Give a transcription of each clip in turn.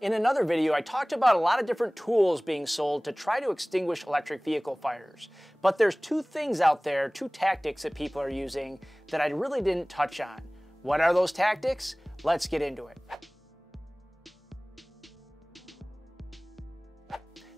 In another video, I talked about a lot of different tools being sold to try to extinguish electric vehicle fires. But there's two things out there, two tactics that people are using that I really didn't touch on. What are those tactics? Let's get into it.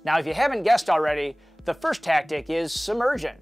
Now, if you haven't guessed already, the first tactic is submersion.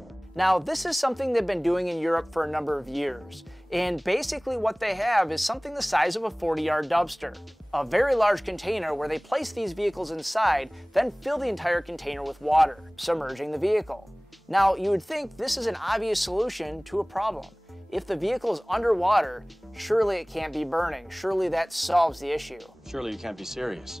Now, this is something they've been doing in Europe for a number of years. And basically what they have is something the size of a 40-yard dumpster. A very large container where they place these vehicles inside, then fill the entire container with water, submerging the vehicle. Now, you would think this is an obvious solution to a problem. If the vehicle is underwater, surely it can't be burning. Surely that solves the issue. Surely you can't be serious.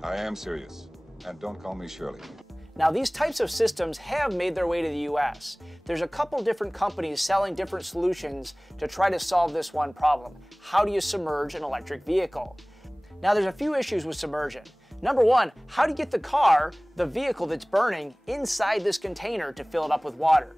I am serious. And don't call me Shirley. Now these types of systems have made their way to the US. There's a couple different companies selling different solutions to try to solve this one problem. How do you submerge an electric vehicle? Now there's a few issues with submersion. Number one, how do you get the car, the vehicle that's burning, inside this container to fill it up with water?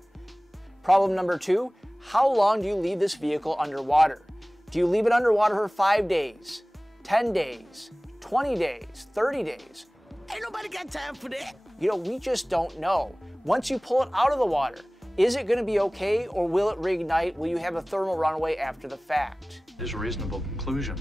Problem number two, how long do you leave this vehicle underwater? Do you leave it underwater for five days, 10 days, 20 days, 30 days? Ain't nobody got time for that. You know, we just don't know. Once you pull it out of the water, is it going to be okay or will it reignite? Will you have a thermal runaway after the fact? It is a reasonable conclusion.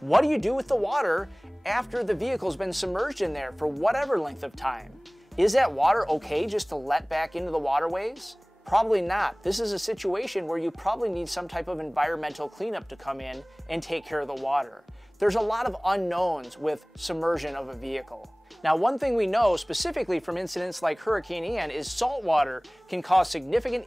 What do you do with the water after the vehicle's been submerged in there for whatever length of time? Is that water okay just to let back into the waterways? Probably not. This is a situation where you probably need some type of environmental cleanup to come in and take care of the water. There's a lot of unknowns with submersion of a vehicle. Now, one thing we know specifically from incidents like Hurricane Ian is salt water can cause significant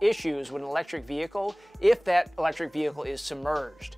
issues with an electric vehicle if that electric vehicle is submerged.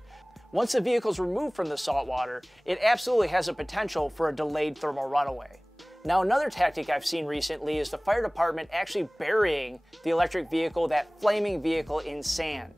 Once the vehicle is removed from the salt water, it absolutely has a potential for a delayed thermal runaway. Now another tactic I've seen recently is the fire department actually burying the electric vehicle, that flaming vehicle in sand.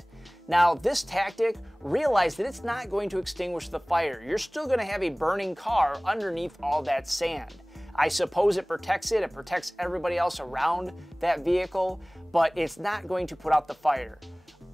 Now this tactic, realize that it's not going to extinguish the fire. You're still going to have a burning car underneath all that sand. I suppose it protects it, it protects everybody else around that vehicle, but it's not going to put out the fire.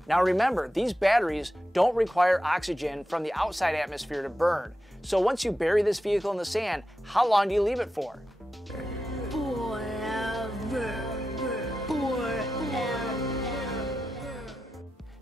Now remember, these batteries don't require oxygen from the outside atmosphere to burn. So once you bury this vehicle in the sand, how long do you leave it for?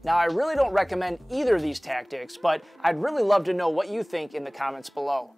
Now, I really don't recommend either of these tactics, but I'd really love to know what you think in the comments below.